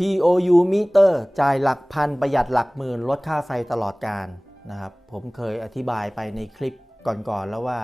TOU meter จ่ายหลักพันประหยัดหลักหมื่นลดค่าไฟตลอดการนะครับผมเคยอธิบายไปในคลิปก่อนๆแล้วว่า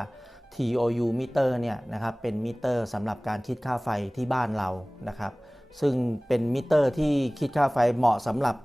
TOU meter เนี่ยนะครับเป็นมิเตอร์สำหรับการคิดค่าไฟที่บ้านเรานะครับ ซึ่งเป็นมิเตอร์ที่คิดค่าไฟเหมาะสำหรับ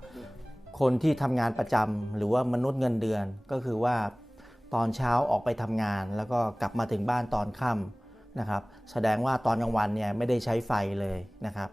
คนที่ทำงานประจำหรือว่ามนุษย์เงินเดือนก็คือว่าตอนเช้าออกไปทำงาน แล้วก็กลับมาถึงบ้านตอนค่ำนะครับแสดงว่าตอนกลางวันเนี่ยไม่ได้ใช้ไฟเลยนะครับ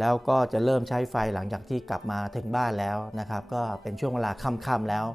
แล้วก็จะเริ่มใช้ไฟหลังจากที่กลับมาถึงบ้านแล้วนะครับ ก็เป็นช่วงเวลาค่ำๆแล้ว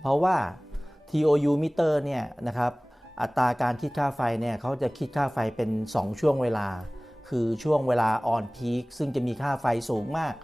เพราะว่า TOU meter เนี่ยนะครับอัตราการคิดค่าไฟเนี่ยเขาจะคิดค่าไฟเป็น 2 ช่วงเวลา คือช่วงเวลา on peak ซึ่งจะมีค่าไฟสูงมาก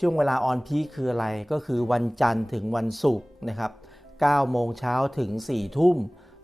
ช่วงเวลา on peak คืออะไรก็คือวันจันทร์ถึงวันศุกร์นะครับ9โมงเช้าถึง4ทุ่ม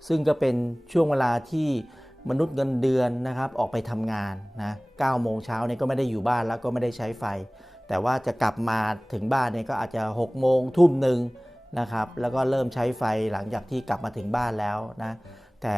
ซึ่งก็เป็นช่วงเวลาที่ มนุษย์เงินเดือนนะครับออกไปทำงานนะ9โมงเช้าเนี่ยก็ไม่ได้อยู่บ้านแล้วก็ไม่ได้ใช้ไฟ แต่ว่าจะกลับมาถึงบ้านเนี่ยก็อาจจะ6โมงทุ่มหนึ่งนะครับแล้วก็เริ่มใช้ไฟหลังจากที่กลับมาถึงบ้านแล้วนะแต่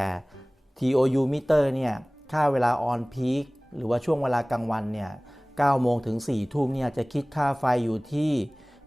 TOU meter เนี่ยค่าเวลา on peak หรือว่าช่วงเวลากลางวันเนี่ย9โมงถึง4ทุ่มเนี่ยจะคิดค่าไฟอยู่ที่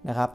นะครับ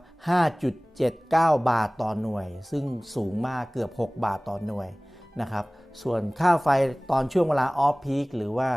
5.79 บาทต่อหน่วย ซึ่งสูงมากเกือบ 6 บาทต่อหน่วย นะครับส่วนค่าไฟตอนช่วงเวลา off peak หรือว่า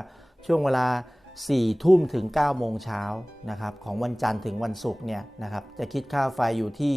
ช่วงเวลา 4 ทุ่มถึง 9 โมงเช้านะครับของวันจันทร์ถึงวันศุกร์เนี่ยนะครับจะคิดค่าไฟอยู่ที่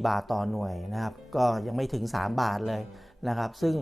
2.64 บาทต่อหน่วยนะครับก็ยังไม่ถึง 3 บาทเลยนะครับซึ่ง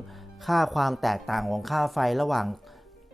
ค่าความแตกต่างของค่าไฟระหว่าง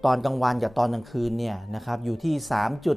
ตอนกลางวันกับตอนกลางคืนเนี่ยนะครับอยู่ที่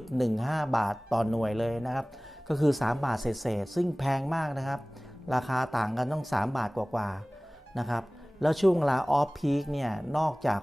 3.15 บาทต่อหน่วยเลยนะครับก็คือ 3 บาทเศษๆซึ่งแพงมากนะครับ ราคาต่างกันต้อง 3 บาทกว่าๆ นะครับ แล้วช่วงเวลาออฟพีคเนี่ย นอกจาก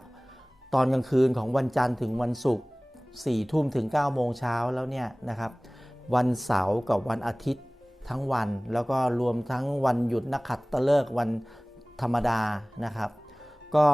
ตอนกลางคืนของวันจันทร์ถึงวันศุกร์4ทุ่มถึง9โมงเช้าแล้วเนี่ยนะครับ วันเสาร์กับวันอาทิตย์ทั้งวัน แล้วก็รวมทั้งวันหยุดนักขัตฤกษ์วันธรรมดานะครับ ก็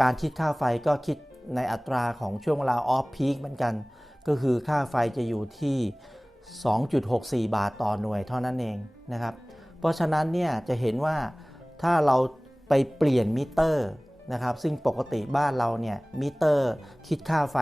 การคิดค่าไฟก็คิดในอัตราของช่วงเวลาออฟพีคเหมือนกัน ก็คือค่าไฟจะอยู่ที่ 2.64 บาทต่อหน่วยเท่านั้นเองนะครับ เพราะฉะนั้นเนี่ยจะเห็นว่า ถ้าเราไปเปลี่ยนมิเตอร์นะครับซึ่งปกติบ้านเราเนี่ยมิเตอร์คิดค่าไฟ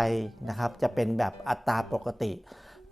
นะครับจะเป็นแบบอัตราปกติ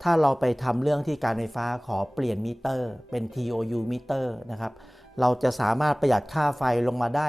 ถ้าเราไปทำเรื่องที่การไฟฟ้าขอเปลี่ยนมิเตอร์เป็น TOU มิเตอร์นะครับเราจะสามารถประหยัดค่าไฟลงมาได้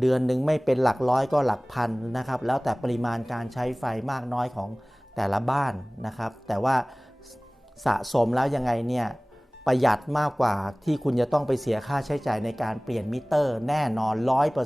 เดือนหนึ่งไม่เป็นหลักร้อยก็หลักพันนะครับแล้วแต่ปริมาณการใช้ไฟมากน้อยของแต่ละบ้านนะครับ แต่ว่าสะสมแล้วยังไงเนี่ย ประหยัดมากกว่าที่คุณจะต้องไปเสียค่าใช้จ่ายในการเปลี่ยนมิเตอร์ แน่นอน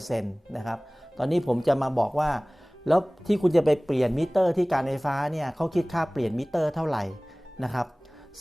100%นะครับ ตอนนี้ผมจะมาบอกว่า แล้วที่คุณจะไปเปลี่ยนมิเตอร์ที่การไฟฟ้าเนี่ยเขาคิดค่าเปลี่ยนมิเตอร์เท่าไหร่นะครับ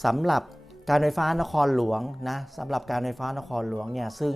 สำหรับการไฟฟ้านครหลวงนะสำหรับการไฟฟ้านครหลวงเนี่ยซึ่ง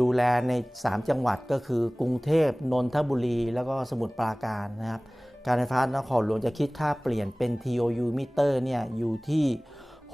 ดูแลใน 3 จังหวัดก็คือกรุงเทพนนทบุรี แล้วก็สมุทรปราการนะครับ การไฟฟ้านครหลวงจะคิดค่าเปลี่ยนเป็น TOU มิเตอร์เนี่ยอยู่ที่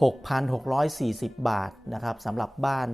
6,640 บาทนะครับสำหรับบ้าน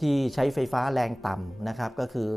ที่ใช้ไฟฟ้าแรงต่ำนะครับก็คือ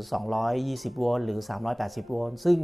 220 โวลต์หรือ 380 โวลต์ซึ่ง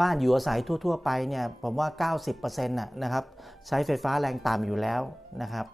บ้านอยู่อาศัยทั่ว ๆ ไปเนี่ยผมว่า 90%นะนะครับใช้ไฟฟ้าแรงต่ำอยู่แล้วนะครับ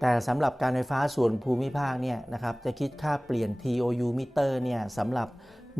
แต่สำหรับการไฟฟ้าส่วนภูมิภาคเนี่ยนะครับจะคิดค่าเปลี่ยน TOU มิเตอร์เนี่ยสำหรับ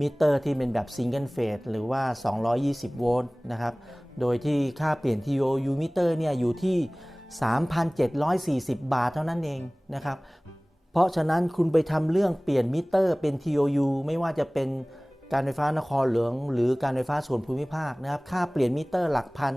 มิเตอร์ที่เป็นแบบ Single Phase หรือว่า 220 โวลต์นะครับโดยที่ค่าเปลี่ยน TOU มิเตอร์เนี่ยอยู่ที่ 3,740 บาทเท่านั้นเองนะครับ เพราะฉะนั้นคุณไปทำเรื่องเปลี่ยนมิเตอร์เป็น TOU ไม่ว่าจะเป็นการไฟฟ้านครหลวงหรือการไฟฟ้าส่วนภูมิภาคนะครับ ค่าเปลี่ยนมิเตอร์หลักพัน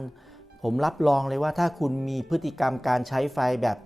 ผมรับรองเลยว่าถ้าคุณมีพฤติกรรมการใช้ไฟแบบ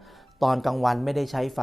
ตอนกลางวันไม่ได้ใช้ไฟ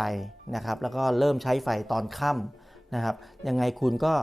นะครับ แล้วก็เริ่มใช้ไฟตอนค่ำนะครับ ยังไงคุณก็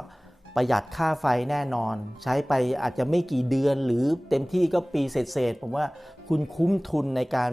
ประหยัดค่าไฟแน่นอน ใช้ไปอาจจะไม่กี่เดือนหรือเต็มที่ก็ปีเศษๆผมว่าคุณคุ้มทุนในการ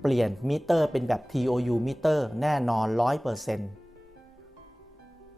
เปลี่ยนมิเตอร์เป็นแบบ TOU มิเตอร์แน่นอน 100%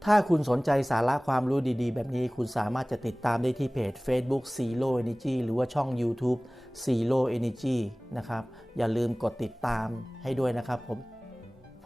ถ้าคุณสนใจสาระความรู้ดีๆ แบบนี้คุณสามารถจะติดตามได้ที่เพจ Facebook Zero Energy หรือว่าช่อง YouTube Zero Energy นะครับ อย่าลืมกดติดตามให้ด้วยนะครับผม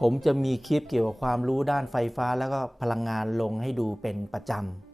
ผมจะมีคลิปเกี่ยวกับความรู้ด้านไฟฟ้า แล้วก็พลังงานลงให้ดูเป็นประจำ